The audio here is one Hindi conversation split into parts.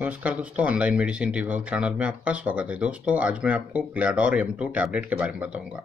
नमस्कार दोस्तों ऑनलाइन मेडिसिन रिव्यू चैनल में आपका स्वागत है। दोस्तों, आज मैं आपको क्लियाडोर एम टू टैबलेट के बारे में बताऊँगा।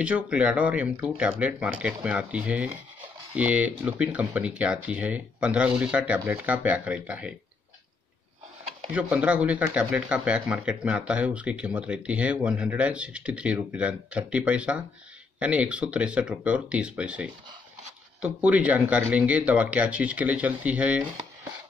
ये जो Glador M two tablet market में आती है, ये लुपिन कंपनी की आती है, पंद्रह गोली का टैबलेट का पैक रहता है। जो पंद्रह गोली का टैबलेट का पैक मार्केट में आता है, उसकी कीमत रहती है one hundred and sixty three rupees and thirty पैसा, यानी एक सौ तिरसठ रुपये और तीस पैसे। तो पूरी जानकारी लेंगे, दवा क्या चीज़ के लिए चलती है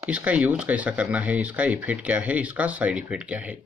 इसका यूज़ कैसा करना है, इसका इफ़ेक्ट क्या है, इसका साइड इफ़ेक्ट क्या है?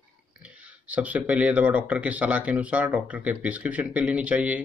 सबसे पहले दवा डॉक्टर के सलाह के अनुसार डॉक्टर के प्रिस्क्रिप्शन पे लेनी चाहिए।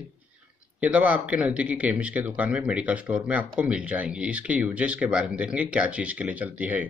ये दवा आपके नज़दीकी केमिस्ट के दुकान में मेडिकल स्टोर में आपको मिल जाएँगी। इसके यूजेस के बारे में देखेंगे, क्या चीज़ के लिए चलती है।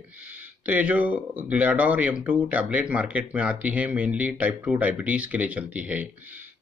तो ये जो Glador M two tablet market में आती है मेनली टाइप टू डायबिटीज़ के लिए चलती है।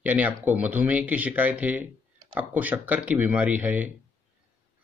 यानी आपको मधुमेह की शिकायत है, आपको शक्कर की बीमारी है,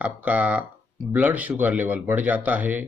आपका ब्लड शुगर लेवल बढ़ जाता है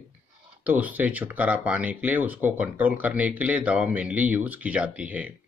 तो उससे छुटकारा पाने के लिए, उसको कंट्रोल करने के लिए दवा मेनली यूज़ की जाती है।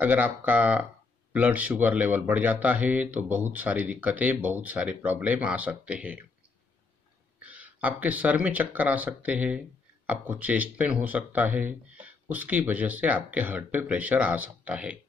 अगर आपका ब्लड शुगर लेवल बढ़ जाता है तो बहुत सारी दिक्कतें, बहुत सारे प्रॉब्लम आ सकते हैं। आपके सर में चक्कर आ सकते हैं, आपको चेस्ट पेन हो सकता है, उसकी वजह से आपके हार्ट पे प्रेशर आ सकता है।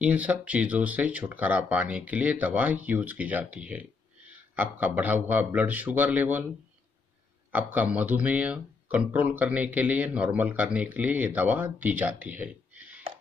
इन सब चीज़ों से छुटकारा पाने के लिए दवा यूज़ की जाती है। आपका बढ़ा हुआ ब्लड शुगर लेवल आपका मधुमेह कंट्रोल करने के लिए नॉर्मल करने के लिए ये दवा दी जाती है।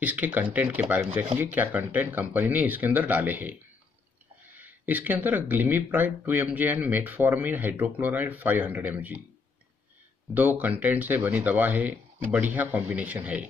इसके कंटेंट के बारे में देखेंगे, क्या कंटेंट कंपनी ने इसके अंदर डाले हैं। इसके अंदर glimepiride two M G and metformin hydrochloride five hundred M G दो कंटेंट से बनी दवा है, बढ़िया कॉम्बिनेशन है।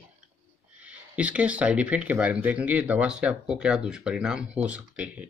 इसके साइड इफ़ेक्ट के बारे में देखेंगे दवा से आपको क्या दुष्परिणाम हो सकते हैं।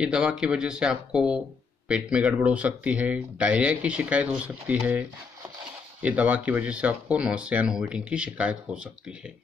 ये दवा की वजह से आपको पेट में गड़बड़ हो सकती है, डायरिया की शिकायत हो सकती है, ये दवा की वजह से आपको नोसियान वोमिटिंग की शिकायत हो सकती है।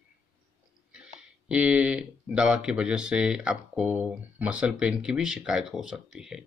ये दवा की वजह से आपको मसल पेन की भी शिकायत हो सकती है।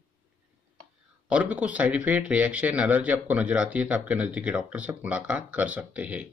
और भी कुछ साइड इफ़ेक्ट रिएक्शन एलर्जी आपको नज़र आती है तो आपके नज़दीकी डॉक्टर से मुलाकात कर सकते हैं।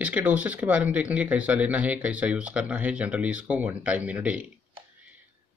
इसके डोसेस के बारे में देखेंगे, कैसा लेना है, कैसा यूज़ करना है। जनरली इसको वन टाइम इन डे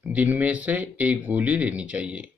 दिन में से एक गोली लेनी चाहिए।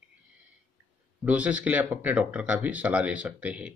डोसेस के लिए आप अपने डॉक्टर का भी सलाह ले सकते हैं।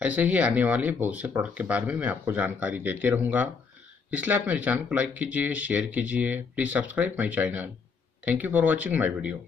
ऐसे ही आने वाले बहुत से प्रोडक्ट के बारे में मैं आपको जानकारी देते रहूँगा। इसलिए आप मेरे चैनल को लाइक कीजिए शेयर कीजिए। Please subscribe my channel thank you for watching my video